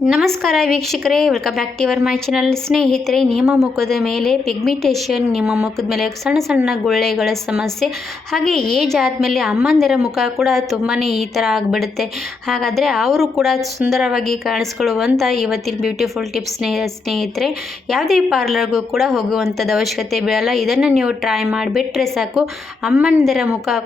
ನಮಸ್ಕಾರ ವೀಕ್ಷಕರೇ welcome back to my channel ಸ್ನೇಹಿತರೆ, ನಿಮ್ಮ ಮುಖದ ಮೇಲೆ ಪಿಗ್ಮಿಟೇಷನ್ ನಿಮ್ಮ ಮುಖದ ಮೇಲೆ ಸಣ್ಣ ಸಣ್ಣ ಗುಳ್ಳೆಗಳ ಸಮಸ್ಯೆ, ಹಾಗೆ ಏಜ್ ಆದಮೇಲೆ ಅಮ್ಮಂದಿರ ಮುಖ ಕೂಡ ತುಂಬಾ ಈ ಥರ ಆಗಿಬಿಡುತ್ತೆ. ಹಾಗಾದರೆ ಅವರು ಕೂಡ ಸುಂದರವಾಗಿ ಕಾಣಿಸ್ಕೊಳ್ಳುವಂಥ ಇವತ್ತಿನ ಬ್ಯೂಟಿಫುಲ್ ಟಿಪ್ಸ್ ಸ್ನೇಹ, ಸ್ನೇಹಿತರೆ, ಯಾವುದೇ ಪಾರ್ಲರ್ಗೂ ಕೂಡ ಹೋಗುವಂಥದ್ದು ಅವಶ್ಯಕತೆ ಬೀಳಲ್ಲ. ಇದನ್ನು ನೀವು ಟ್ರೈ ಮಾಡಿಬಿಟ್ರೆ ಸಾಕು. ಅಮ್ಮಂದಿರ ಮುಖ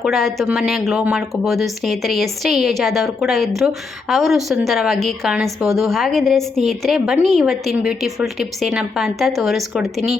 ಕೂಡ ತುಂಬಾ ಗ್ಲೋ ಮಾಡ್ಕೋಬೋದು ಸ್ನೇಹಿತರೆ. ಎಷ್ಟೇ ಏಜ್ ಆದವರು ಕೂಡ ಇದ್ದರೂ ಅವರು ಸುಂದರವಾಗಿ ಕಾಣಿಸ್ಬೋದು. ಹಾಗಿದ್ರೆ ಸ್ನೇಹಿತರೆ, ಬನ್ನಿ ಇವತ್ತಿನ ಬ್ಯೂಟಿಫುಲ್ ಟಿಪ್ಸ್ ಏನಪ್ಪ ಅಂತ ತೋರಿಸ್ಕೊಡ್ತೀನಿ.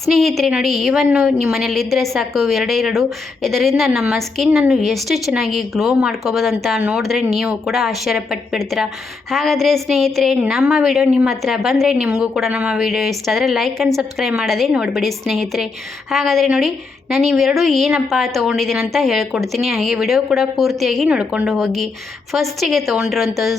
ಸ್ನೇಹಿತರೆ, ನೋಡಿ, ಇವನ್ನು ನಿಮ್ಮ ಮನೇಲಿದ್ದರೆ ಸಾಕು. ಎರಡೇ ಎರಡು, ಇದರಿಂದ ನಮ್ಮ ಸ್ಕಿನ್ನನ್ನು ಎಷ್ಟು ಚೆನ್ನಾಗಿ ಗ್ಲೋ ಮಾಡ್ಕೋಬೋದು ಅಂತ ನೋಡಿದ್ರೆ ನೀವು ಕೂಡ ಆಶ್ಚರ್ಯ ಪಟ್ಬಿಡ್ತೀರಾ ಹಾಗಾದರೆ ಸ್ನೇಹಿತರೆ, ನಮ್ಮ ವಿಡಿಯೋ ನಿಮ್ಮ ಹತ್ರ ಬಂದರೆ ನಿಮಗೂ ಕೂಡ ನಮ್ಮ ವಿಡಿಯೋ ಇಷ್ಟ ಆದರೆ ಲೈಕ್ ಆ್ಯಂಡ್ ಸಬ್ಸ್ಕ್ರೈಬ್ ಮಾಡೋದೇ ನೋಡಿಬಿಡಿ ಸ್ನೇಹಿತರೆ. ಹಾಗಾದರೆ ನೋಡಿ ನಾನು ಇವೆರಡು ಏನಪ್ಪ ತೊಗೊಂಡಿದ್ದೀನಿ ಅಂತ ಹೇಳ್ಕೊಡ್ತೀನಿ. ಹಾಗೆ ವಿಡಿಯೋ ಕೂಡ ಪೂರ್ತಿಯಾಗಿ ನೋಡಿಕೊಂಡು ಹೋಗಿ. ಫಸ್ಟಿಗೆ ತೊಗೊಂಡಿರೋಂಥದ್ದು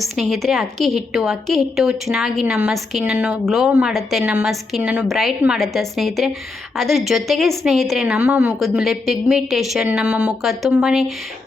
ಸ್ನೇಹಿತರೆ, ಅಕ್ಕಿ ಹಿಟ್ಟು. ಅಕ್ಕಿ ಹಿಟ್ಟು ಚೆನ್ನಾಗಿ ನಮ್ಮ ಸ್ಕಿನ್ನನ್ನು ಗ್ಲೋ ಮಾಡುತ್ತೆ, ನಮ್ಮ ಸ್ಕಿನ್ನನ್ನು ಬ್ರೈಟ್ ಮಾಡುತ್ತೆ ಸ್ನೇಹಿತರೆ. ಅದ್ರ ಜೊತೆಗೆ ಸ್ನೇಹಿತರೆ, ನಮ್ಮ ಮುಖದ ಮೇಲೆ ಪಿಗ್ಮಿಟೇಷನ್ ನಮ್ಮ ಮುಖ ತುಂಬಾ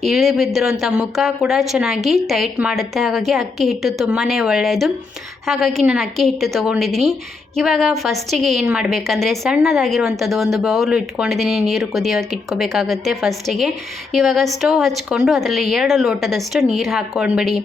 ಇಳಿ ಬಿದ್ದಿರೋಂಥ ಮುಖ ಕೂಡ ಚೆನ್ನಾಗಿ ಟೈಟ್ ಮಾಡುತ್ತೆ. ಹಾಗಾಗಿ ಅಕ್ಕಿ ಹಿಟ್ಟು ತುಂಬಾ ಒಳ್ಳೆಯದು. ಹಾಗಾಗಿ ನಾನು ಅಕ್ಕಿ ಹಿಟ್ಟು ತೊಗೊಂಡಿದ್ದೀನಿ. ಇವಾಗ ಫಸ್ಟಿಗೆ ಏನು ಮಾಡಬೇಕಂದ್ರೆ ಸಣ್ಣದಾಗಿರುವಂಥದ್ದು ಒಂದು ಬೌಲು ಇಟ್ಕೊಂಡಿದ್ದೀನಿ. ನೀರು ಕುದಿಯೋಕೆ ಇಟ್ಕೋಬೇಕಾಗುತ್ತೆ ಫಸ್ಟಿಗೆ ಇವಾಗ ಸ್ಟವ್ ಹಚ್ಕೊಂಡು ಅದರಲ್ಲಿ ಎರಡು ಲೋಟದಷ್ಟು ನೀರು ಹಾಕ್ಕೊಂಡ್ಬಿಡಿ.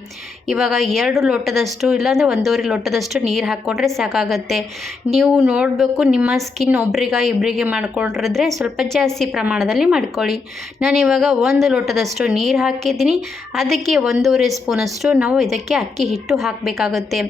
ಇವಾಗ ಎರಡು ಲೋಟದಷ್ಟು ಇಲ್ಲಾಂದರೆ ಒಂದೂವರೆ ಲೋಟದಷ್ಟು ನೀರು ಹಾಕ್ಕೊಂಡ್ರೆ ಸಾಕಾಗುತ್ತೆ. ನೀವು ನೋಡಬೇಕು ನಿಮ್ಮ ಸ್ಕಿನ್ ಒಬ್ರಿಗ ಇಬ್ಬರಿಗೆ ಮಾಡ್ಕೊಂಡಿದ್ರೆ ಸ್ವಲ್ಪ ಜಾಸ್ತಿ ಪ್ರಮಾಣದಲ್ಲಿ ಮಾಡ್ಕೊಳ್ಳಿ. ನಾನು ಇವಾಗ ಒಂದು ಲೋಟದಷ್ಟು ನೀರು ಹಾಕಿದ್ದೀನಿ. ಅದಕ್ಕೆ ಒಂದೂವರೆ ಸ್ಪೂನಷ್ಟು ನಾವು ಇದಕ್ಕೆ ಅಕ್ಕಿ ಹಿಟ್ಟು ಹಾಕಬೇಕಾಗುತ್ತೆ.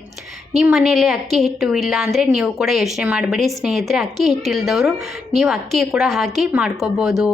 ನಿಮ್ಮ ಮನೆಯಲ್ಲಿ ಅಕ್ಕಿ ಹಿಟ್ಟು ಇಲ್ಲ ಅಂದರೆ ನೀವು ಕೂಡ ಯೋಚನೆ ಮಾಡಬೇಡಿ. ಸ್ನೇಹಿತರೆ, ಅಕ್ಕಿ ಹಿಟ್ಟಿಲ್ದವರು ನೀವು ಅಕ್ಕಿ ಕೂಡ ಹಾಕಿ ಮಾಡ್ಕೋಬೋದು.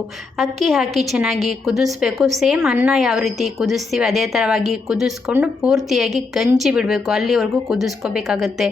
ಅಕ್ಕಿ ಹಾಕಿ ಚೆನ್ನಾಗಿ ಕುದಿಸ್ಬೇಕು. ಸೇಮ್ ಅನ್ನ ಯಾವ ರೀತಿ ಕುದಿಸ್ತೀವಿ, ಅದೇ ಥರವಾಗಿ ಕುದಿಸ್ಕೊಂಡು ಪೂರ್ತಿಯಾಗಿ ಗಂಜಿ ಬಿಡಬೇಕು. ಅಲ್ಲಿವರೆಗೂ ಕುದಿಸ್ಕೋಬೇಕಾಗತ್ತೆ.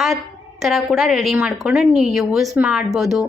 ಆ ಥರ ಕೂಡ ರೆಡಿ ಮಾಡಿಕೊಂಡು ನೀವು ಯೂಸ್ ಮಾಡ್ಬೋದು.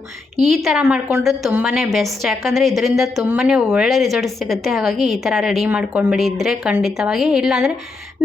ಈ ಥರ ಮಾಡಿಕೊಂಡ್ರೆ ತುಂಬಾ ಬೆಸ್ಟ್ ಯಾಕಂದರೆ ಇದರಿಂದ ತುಂಬಾ ಒಳ್ಳೆ ರಿಸಲ್ಟ್ ಸಿಗುತ್ತೆ. ಹಾಗಾಗಿ ಈ ಥರ ರೆಡಿ ಮಾಡ್ಕೊಂಡ್ಬಿಡಿ. ಇದ್ದರೆ ಖಂಡಿತವಾಗಿ ಇಲ್ಲಾಂದರೆ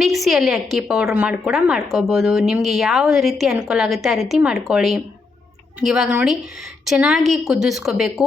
ಮಿಕ್ಸಿಯಲ್ಲಿ ಅಕ್ಕಿ ಪೌಡ್ರ್ ಮಾಡಿ ಕೂಡ ಮಾಡ್ಕೋಬೋದು. ನಿಮಗೆ ಯಾವ ರೀತಿ ಅನುಕೂಲ ಆಗುತ್ತೆ ಆ ರೀತಿ ಮಾಡ್ಕೊಳ್ಳಿ. ಇವಾಗ ನೋಡಿ ಚೆನ್ನಾಗಿ ಕುದಿಸ್ಕೋಬೇಕು.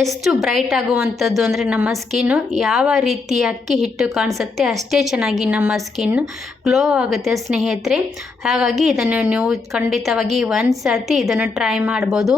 ಎಷ್ಟು ಬ್ರೈಟ್ ಆಗುವಂಥದ್ದು ಅಂದರೆ ನಮ್ಮ ಸ್ಕಿನ್ನು ಯಾವ ರೀತಿ ಅಕ್ಕಿ ಹಿಟ್ಟು ಕಾಣಿಸುತ್ತೆ ಅಷ್ಟೇ ಚೆನ್ನಾಗಿ ನಮ್ಮ ಸ್ಕಿನ್ನು ಗ್ಲೋ ಆಗುತ್ತೆ ಸ್ನೇಹಿತರೆ. ಹಾಗಾಗಿ ಇದನ್ನು ನೀವು ಖಂಡಿತವಾಗಿ ಒಂದು ಸರ್ತಿ ಇದನ್ನು ಟ್ರೈ ಮಾಡ್ಬೋದು.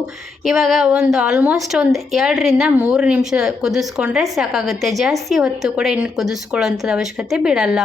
ಇವಾಗ ಒಂದು ಆಲ್ಮೋಸ್ಟ್ ಒಂದು ಎರಡರಿಂದ ಮೂರು ನಿಮಿಷ ಕುದಿಸ್ಕೊಂಡ್ರೆ ಸಾಕಾಗುತ್ತೆ. ಜಾಸ್ತಿ ಹೊತ್ತು ಕೂಡ ಇನ್ನು ಕುದಿಸ್ಕೊಳ್ಳೋಂಥದ್ದು ಅವಶ್ಯಕತೆ ಬಿಡಲ್ಲ.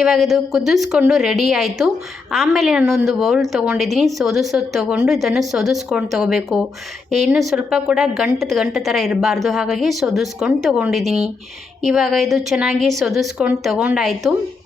ಇವಾಗ ಇದು ಕುದಿಸ್ಕೊಂಡು ರೆಡಿ ಆಯಿತು. ಆಮೇಲೆ ನಾನೊಂದು ಬೌಲ್ ತೊಗೊಂಡಿದ್ದೀನಿ. ಸೋದಿಸೋದು ತೊಗೊಂಡು ಇದನ್ನು ಸೋದಿಸ್ಕೊಂಡು ತೊಗೋಬೇಕು. ಇನ್ನು ಸ್ವಲ್ಪ ಕೂಡ ಗಂಟು ಗಂಟು ಥರ ಇರಬಾರ್ದು. ಹಾಗಾಗಿ ಸೋದಿಸ್ಕೊಂಡು ತೊಗೊಂಡಿದ್ದೀನಿ. ಇವಾಗ ಇದು ಚೆನ್ನಾಗಿ ಸೋದಿಸ್ಕೊಂಡು ತೊಗೊಂಡಾಯಿತು.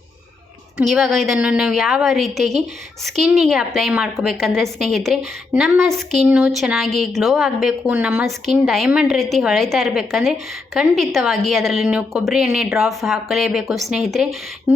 ಇವಾಗ ಇದನ್ನು ನಾವು ಯಾವ ರೀತಿಯಾಗಿ ಸ್ಕಿನ್ನಿಗೆ ಅಪ್ಲೈ ಮಾಡ್ಕೋಬೇಕಂದ್ರೆ ಸ್ನೇಹಿತರೆ, ನಮ್ಮ ಸ್ಕಿನ್ನು ಚೆನ್ನಾಗಿ ಗ್ಲೋ ಆಗಬೇಕು, ನಮ್ಮ ಸ್ಕಿನ್ ಡೈಮಂಡ್ ರೀತಿ ಹೊಳಿತಾ ಇರಬೇಕಂದ್ರೆ ಖಂಡಿತವಾಗಿ ಅದರಲ್ಲಿ ನೀವು ಕೊಬ್ಬರಿ ಎಣ್ಣೆ ಡ್ರಾಪ್ ಹಾಕಲೇಬೇಕು ಸ್ನೇಹಿತರೆ.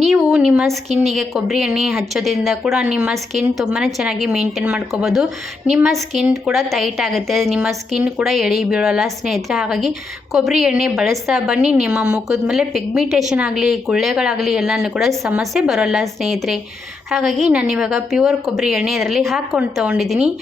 ನೀವು ನಿಮ್ಮ ಸ್ಕಿನ್ನಿಗೆ ಕೊಬ್ಬರಿ ಎಣ್ಣೆ ಹಚ್ಚೋದ್ರಿಂದ ಕೂಡ ನಿಮ್ಮ ಸ್ಕಿನ್ ತುಂಬಾ ಚೆನ್ನಾಗಿ ಮೇಂಟೈನ್ ಮಾಡ್ಕೋಬೋದು. ನಿಮ್ಮ ಸ್ಕಿನ್ ಕೂಡ ಟೈಟ್ ಆಗುತ್ತೆ, ನಿಮ್ಮ ಸ್ಕಿನ್ ಕೂಡ ಎಳಿ ಬೀಳೋಲ್ಲ ಸ್ನೇಹಿತರೆ. ಹಾಗಾಗಿ ಕೊಬ್ಬರಿ ಎಣ್ಣೆ ಬಳಸ್ತಾ ಬನ್ನಿ, ನಿಮ್ಮ ಮುಖದ ಮೇಲೆ ಪಿಗ್ಮಿಟೇಷನ್ ಆಗಲಿ, ಗುಳ್ಳೆಗಳಾಗಲಿ ಎಲ್ಲನೂ ಕೂಡ ಸಮಸ್ಯೆ ಬರೋಲ್ಲ. ಸ್ನೇಹಿತರೆ. ಹಾಗಾಗಿ ನಾನು ಇವಾಗ ಪ್ಯೂರ್ ಕೊಬ್ಬರಿ ಎಣ್ಣೆ ಅದರಲ್ಲಿ ಹಾಕ್ಕೊಂಡು ತೊಗೊಂಡಿದ್ದೀನಿ.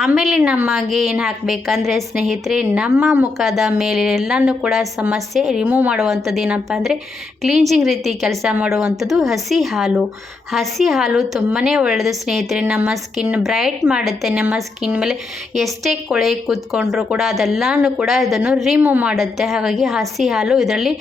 ಆಮೇಲೆ ನಮಗೆ ಏನು ಹಾಕಬೇಕಂದ್ರೆ ಸ್ನೇಹಿತರೆ, ನಮ್ಮ ಮುಖದ ಮೇಲೆ ಎಲ್ಲನೂ ಕೂಡ ಸಮಸ್ಯೆ ರಿಮೂವ್ ಮಾಡುವಂಥದ್ದು ಏನಪ್ಪ ಅಂದರೆ ಕ್ಲೀನ್ಜಿಂಗ್ ರೀತಿ ಕೆಲಸ ಮಾಡುವಂಥದ್ದು ಹಸಿ ಹಾಲು. ಹಸಿ ಹಾಲು ತುಂಬಾ ಒಳ್ಳೆಯದು ಸ್ನೇಹಿತರೆ, ನಮ್ಮ ಸ್ಕಿನ್ ಬ್ರೈಟ್ ಮಾಡುತ್ತೆ. ನಮ್ಮ ಸ್ಕಿನ್ ಮೇಲೆ ಎಷ್ಟೇ ಕೊಳೆ ಕೂತ್ಕೊಂಡ್ರೂ ಕೂಡ ಅದೆಲ್ಲನೂ ಕೂಡ ಇದನ್ನು ರಿಮೂವ್ ಮಾಡುತ್ತೆ. ಹಾಗಾಗಿ ಹಸಿ ಹಾಲು ಇದರಲ್ಲಿ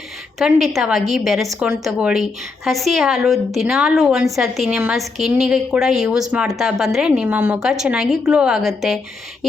ಖಂಡಿತವಾಗಿ ಬೆರೆಸ್ಕೊಂಡು ತಗೊಳ್ಳಿ. ಹಸಿ ಹಾಲು ದಿನಾಲೂ ಒಂದು ಸರ್ತಿ ನಿಮ್ಮ ಸ್ಕಿನ್ನಿಗೆ ಕೂಡ ಯೂಸ್ ಮಾಡ್ತಾ ಬಂದರೆ ನಿಮ್ಮ ಮುಖ ಚೆನ್ನಾಗಿ ಗ್ಲೋ ಆಗುತ್ತೆ.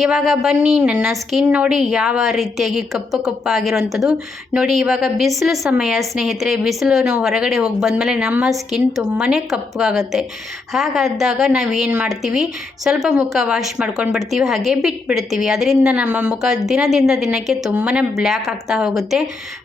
ಇವಾಗ ಬನ್ನಿ, ನನ್ನ ಸ್ಕಿನ್ ನೋಡಿ ಯಾವ ರೀತಿಯಾಗಿ ಕಪ್ಪು ಕಪ್ಪಾಗಿರುವಂಥದ್ದು. ನೋಡಿ, ಇವಾಗ ಬಿಸಿಲು ಸಮಯ, ಸ್ನೇಹಿತರೆ ಬಿಸಿಲು ಹೊರಗಡೆ ಹೋಗಿ ಬಂದಮೇಲೆ ನಮ್ಮ ಸ್ಕಿನ್ ತುಂಬಾ ಕಪ್ಪಗಾಗುತ್ತೆ. ಹಾಗಾದಾಗ ನಾವು ಏನು ಮಾಡ್ತೀವಿ? ಸ್ವಲ್ಪ ಮುಖ ವಾಶ್ ಮಾಡ್ಕೊಂಡು ಬಿಡ್ತೀವಿ, ಹಾಗೆ ಬಿಟ್ಬಿಡ್ತೀವಿ. ಅದರಿಂದ ನಮ್ಮ ಮುಖ ದಿನದಿಂದ ದಿನಕ್ಕೆ ತುಂಬಾ ಬ್ಲ್ಯಾಕ್ ಆಗ್ತಾ ಹೋಗುತ್ತೆ.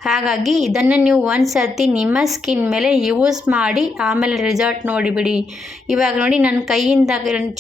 ಹಾಗಾಗಿ ಇದನ್ನು ನೀವು ಒಂದು ಸರ್ತಿ ನಿಮ್ಮ ಸ್ಕಿನ್ ಮೇಲೆ ಯೂಸ್ ಮಾಡಿ, ಆಮೇಲೆ ರಿಸಲ್ಟ್ ನೋಡಿಬಿಡಿ. ಇವಾಗ ನೋಡಿ, ನನ್ನ ಕೈಯಿಂದ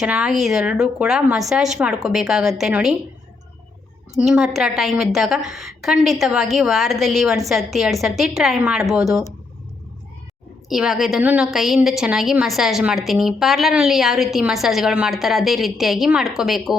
ಚೆನ್ನಾಗಿ ಇದೆರಡೂ ಕೂಡ ಮಸಾಜ್ ಮಾಡ್ಕೋಬೇಕಾಗತ್ತೆ ನೋಡಿ. ನಿಮ್ಮ ಹತ್ರ ಟೈಮ್ ಇದ್ದಾಗ ಖಂಡಿತವಾಗಿ ವಾರದಲ್ಲಿ ಒಂದು ಸರ್ತಿ ಎರಡು ಸರ್ತಿ ಟ್ರೈ ಮಾಡ್ಬೋದು. ಇವಾಗ ಇದನ್ನು ನಾವು ಕೈಯಿಂದ ಚೆನ್ನಾಗಿ ಮಸಾಜ್ ಮಾಡ್ತೀನಿ. ಪಾರ್ಲರ್ನಲ್ಲಿ ಯಾವ ರೀತಿ ಮಸಾಜ್ಗಳು ಮಾಡ್ತಾರೆ ಅದೇ ರೀತಿಯಾಗಿ ಮಾಡ್ಕೋಬೇಕು.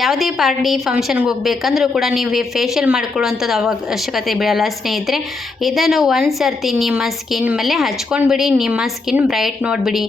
ಯಾವುದೇ ಪಾರ್ಟಿ ಫಂಕ್ಷನ್ಗೆ ಹೋಗ್ಬೇಕಂದ್ರೂ ಕೂಡ ನೀವು ಫೇಶಿಯಲ್ ಮಾಡ್ಕೊಳ್ಳುವಂಥದ್ದು ಅವಶ್ಯಕತೆ ಬೀಳಲ್ಲ ಸ್ನೇಹಿತರೆ. ಇದನ್ನು ಒಂದು ಸರ್ತಿ ನಿಮ್ಮ ಸ್ಕಿನ್ ಮೇಲೆ ಹಚ್ಕೊಂಡ್ಬಿಡಿ, ನಿಮ್ಮ ಸ್ಕಿನ್ ಬ್ರೈಟ್ ನೋಡಿಬಿಡಿ.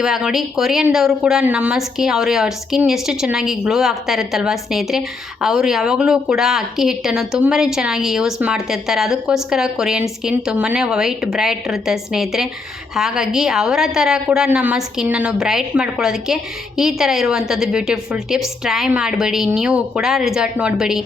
ಇವಾಗ ನೋಡಿ, ಕೊರಿಯನ್ದವರು ಕೂಡ ನಮ್ಮ ಸ್ಕಿನ್, ಅವ್ರ ಅವ್ರ ಸ್ಕಿನ್ ಎಷ್ಟು ಚೆನ್ನಾಗಿ ಗ್ಲೋ ಆಗ್ತಾ ಇರುತ್ತಲ್ವ ಸ್ನೇಹಿತರೆ. ಅವರು ಯಾವಾಗಲೂ ಕೂಡ ಅಕ್ಕಿ ಹಿಟ್ಟನ್ನು ತುಂಬಾ ಚೆನ್ನಾಗಿ ಯೂಸ್ ಮಾಡ್ತಿರ್ತಾರೆ. ಅದಕ್ಕೋಸ್ಕರ ಕೊರಿಯನ್ ಸ್ಕಿನ್ ತುಂಬಾ ವೈಟ್ ಬ್ರೈಟ್ ಇರುತ್ತೆ ಸ್ನೇಹಿತರೆ. ಹಾಗಾಗಿ ಅವರ ಥರ ಕೂಡ ನಮ್ಮ ಸ್ಕಿನ್ನನ್ನು ಬ್ರೈಟ್ ಮಾಡ್ಕೊಳ್ಳೋದಕ್ಕೆ ಈ ಥರ ಇರುವಂಥದ್ದು ಬ್ಯೂಟಿಫುಲ್ ಟಿಪ್ಸ್ ಟ್ರೈ ಮಾಡಬೇಡಿ. ನೀವು ಕೂಡ ರಿಸಲ್ಟ್ ನೋಡಬೇಡಿ.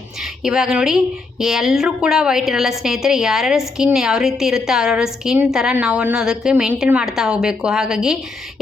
ಇವಾಗ ನೋಡಿ ಎಲ್ಲರೂ ಕೂಡ ವೈಟ್ ಇರಲ್ಲ ಸ್ನೇಹಿತರೆ, ಯಾರ್ಯಾರ ಸ್ಕಿನ್ ಯಾವ ರೀತಿ ಇರುತ್ತೆ ಅವ್ರವ್ರ ಸ್ಕಿನ್ ಥರ ನಾವು ಅನ್ನೋದಕ್ಕೆ ಮೇಂಟೈನ್ ಮಾಡ್ತಾ ಹೋಗಬೇಕು. ಹಾಗಾಗಿ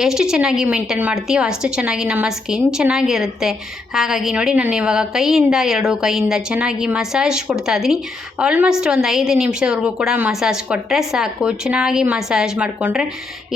ಎಷ್ಟು ಚೆನ್ನಾಗಿ ಮೇಂಟೈನ್ ಮಾಡ್ತೀವೋ ಅಷ್ಟು ಚೆನ್ನಾಗಿ ನಮ್ಮ ಸ್ಕಿನ್ ಚೆನ್ನಾಗಿರುತ್ತೆ. ಹಾಗಾಗಿ ನೋಡಿ, ನಾನು ಇವಾಗ ಕೈಯಿಂದ, ಎರಡು ಕೈಯಿಂದ ಚೆನ್ನಾಗಿ ಮಸಾಜ್ ಕೊಡ್ತಾ ಇದ್ದೀನಿ. ಆಲ್ಮೋಸ್ಟ್ ಒಂದು ಐದು ನಿಮಿಷದವರೆಗೂ ಕೂಡ ಮಸಾಜ್ ಕೊಟ್ಟರೆ ಸಾಕು. ಚೆನ್ನಾಗಿ ಮಸಾಜ್ ಮಾಡಿಕೊಂಡ್ರೆ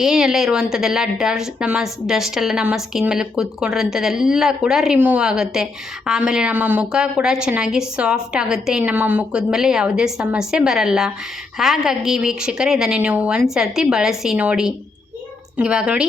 ಏನೆಲ್ಲ ಇರುವಂಥದ್ದೆಲ್ಲ ಡಸ್ಟ್, ನಮ್ಮ ಡಸ್ಟ್ ಎಲ್ಲ ನಮ್ಮ ಸ್ಕಿನ್ ಮೇಲೆ ಕೂತ್ಕೊಂಡಿರೋಂಥದ್ದೆಲ್ಲ ಕೂಡ ರಿಮೂವ್ ಆಗುತ್ತೆ. ಆಮೇಲೆ ನಮ್ಮ ಮುಖ ಕೂಡ ಚೆನ್ನಾಗಿ ಸಾಫ್ಟ್ ಆಗುತ್ತೆ. ನಮ್ಮ ಮುಖದ ಮೇಲೆ ಯಾವುದೇ ಸಮಸ್ಯೆ ಬರಲ್ಲ. ಹಾಗಾಗಿ ವೀಕ್ಷಕರೇ, ಇದನ್ನು ನೀವು ಒಂದು ಸರ್ತಿ ಬಳಸಿ ನೋಡಿ. ಇವಾಗ ನೋಡಿ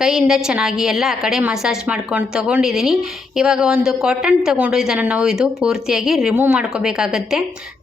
ಕೈಯಿಂದ ಚೆನ್ನಾಗಿ ಎಲ್ಲ ಕಡೆ ಮಸಾಜ್ ಮಾಡ್ಕೊಂಡು ತೊಗೊಂಡಿದ್ದೀನಿ. ಇವಾಗ ಒಂದು ಕಾಟನ್ ತೊಗೊಂಡು ಇದನ್ನು ನಾವು ಇದು ಪೂರ್ತಿಯಾಗಿ ರಿಮೂವ್ ಮಾಡ್ಕೋಬೇಕಾಗತ್ತೆ.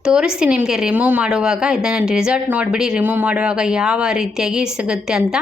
ತೋರಿಸ್ತೀನಿ ನಿಮಗೆ ರಿಮೂವ್ ಮಾಡುವಾಗ, ಇದನ್ನು ರಿಸಲ್ಟ್ ನೋಡಿಬಿಡಿ ರಿಮೂವ್ ಮಾಡುವಾಗ ಯಾವ ರೀತಿಯಾಗಿ ಸಿಗುತ್ತೆ ಅಂತ.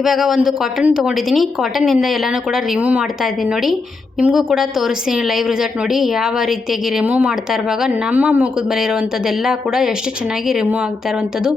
ಇವಾಗ ಒಂದು ಕಾಟನ್ ತೊಗೊಂಡಿದ್ದೀನಿ. ಕಾಟನ್ನಿಂದ ಎಲ್ಲನೂ ಕೂಡ ರಿಮೂವ್ ಮಾಡ್ತಾ ಇದ್ದೀನಿ ನೋಡಿ. ನಿಮಗೂ ಕೂಡ ತೋರಿಸ್ತೀನಿ ಲೈವ್ ರಿಸಲ್ಟ್ ನೋಡಿ. ಯಾವ ರೀತಿಯಾಗಿ ರಿಮೂವ್ ಮಾಡ್ತಾ ಇರುವಾಗ ನಮ್ಮ ಮುಖದ ಮೇಲೆ ಇರುವಂಥದ್ದೆಲ್ಲ ಕೂಡ ಎಷ್ಟು ಚೆನ್ನಾಗಿ ರಿಮೂವ್ ಆಗ್ತಾ ಇರುವಂಥದ್ದು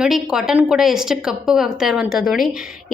ನೋಡಿ ಕಾಟನ್ ಕೂಡ ಎಷ್ಟು ಕಪ್ಪಗೆ ಆಗ್ತಾ ಇರುವಂಥದ್ದು ನೋಡಿ.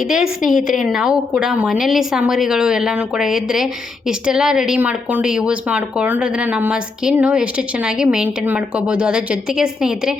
ಇದೇ ಸ್ನೇಹಿತರೆ, ನಾವು ಕೂಡ ಮನೆಯಲ್ಲಿ ಸಾಮಗ್ರಿಗಳು ಎಲ್ಲನೂ ಕೂಡ ಇದ್ದರೆ ಇಷ್ಟೆಲ್ಲ ರೆಡಿ ಮಾಡಿಕೊಂಡು ಯೂಸ್ ಮಾಡಿಕೊಂಡ್ರೆ ನಮ್ಮ ಸ್ಕಿನ್ನು ಎಷ್ಟು ಚೆನ್ನಾಗಿ ಮೇಂಟೈನ್ ಮಾಡ್ಕೋಬೋದು. ಅದರ ಜೊತೆಗೆ ಸ್ನೇಹಿತರೆ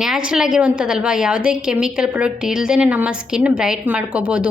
ನ್ಯಾಚುರಲ್ ಆಗಿರುವಂಥದ್ದಲ್ವ ಯಾವುದೇ ಕೆಮಿಕಲ್ ಪ್ರಾಡಕ್ಟ್ ಇಲ್ಲದೇ ನಮ್ಮ ಸ್ಕಿನ್ ಬ್ರೈಟ್ ಮಾಡ್ಕೋಬೋದು.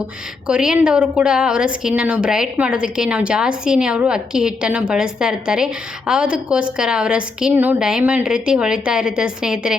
ಕೊರಿಯನ್ದವರು ಕೂಡ ಅವರ ಸ್ಕಿನ್ನನ್ನು ಬ್ರೈಟ್ ಮಾಡೋದಕ್ಕೆ ನಾವು ಜಾಸ್ತಿನೇ ಅವರು ಅಕ್ಕಿ ಹಿಟ್ಟನ್ನು ಬಳಸ್ತಾ ಇರ್ತಾರೆ. ಅದಕ್ಕೋಸ್ಕರ ಅವರ ಸ್ಕಿನ್ನು ಡೈಮಂಡ್ ರೀತಿ ಹೊಳಿತಾ ಇರುತ್ತೆ ಸ್ನೇಹಿತರೆ.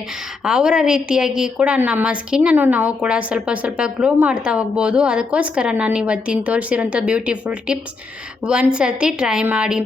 ಅವರ ರೀತಿಯಾಗಿ ಕೂಡ ನಮ್ಮ ಸ್ಕಿನ್ನನ್ನು ನಾವು ಕೂಡ ಸ್ವಲ್ಪ ಸ್ವಲ್ಪ ಗ್ಲೋ ಮಾಡ್ತಾ ಹೋಗ್ಬೋದು. ಅದಕ್ಕೋಸ್ಕರ ನಾನು ಇವತ್ತಿನ ತೋರಿಸಿರೋಂಥ ಬ್ಯೂಟಿಫುಲ್ ಟಿಪ್ಸ್ ಒಂದು ಸರ್ತಿ ಟ್ರೈ ಮಾಡಿ.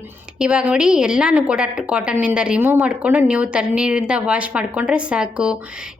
ಇವಾಗ ನೋಡಿ ಎಲ್ಲಾನು ಕೂಡ ಕಾಟನ್ನಿಂದ ರಿಮೂವ್ ಮಾಡಿಕೊಂಡು ನೀವು ತಣ್ಣೀರಿಂದ ವಾಶ್ ಮಾಡಿಕೊಂಡ್ರೆ ಸಾಕು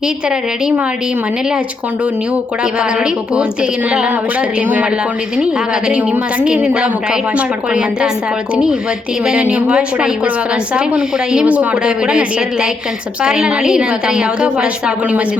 ಈ ಥರ ರೆಡಿ ಮಾಡಿ ಮನೆಯಲ್ಲೇ ಹಚ್ಕೊಂಡು ನೀವು ಕೂಡ ಇವಾಗ ನೋಡಿ ಪೂರ್ತಿಯಾಗಿ ಕೂಡ ಮಾಡ್ಕೊಂಡಿದ್ದೀನಿ. ಹಾಗಾದ್ರೆ ನಿಮ್ಮ ತಣ್ಣೀರಿಂದ ತಣ್ಣೀರಿಂದ ಮುಖ ವಾಶ್ ಮಾಡ್ಕೊಳ್ಳಿ ಮಾಡ್ಕೊಳ್ಳಿ ಅಂತ ಅಂತ ಅನ್ಕೊಳ್ತೀನಿ. ಇವತ್ತಿನ ನೀವು ವಾಶ್ ಕೂಡ use ಮಾಡ್ಕೊಳ್ಳುವಾಗ ಮಾಡ್ಕೊಳ್ಳಿ. ಸಾಬೂನು ಕೂಡ ಯೂಸ್ ನಿಮ್ಗೂ ಕೂಡ ವಿಡಿಯೋ ನಡೆಯುತ್ತೆ. ಲೈಕ್ ಅಂಡ್ ಸಬ್ಸ್ಕ್ರೈಬ್ ಮಾಡಿ ನಂತರ ಯಾವುದೋ ಸಾಬೂನು ಯೂಸ್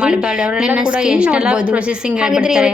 ಕೂಡ ಎಷ್ಟೆಲ್ಲ ಪ್ರೊಸೆಸಿಂಗ್ ಹೇಳ್ಬಿಡ್ತಾರೆ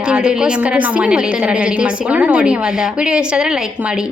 ನಾವು ಈ ಥರ ರೆಡಿ ಧನ್ಯವಾದ. ವಿಡಿಯೋ ಇಷ್ಟ ಆದರೆ ಲೈಕ್ ಮಾಡಿ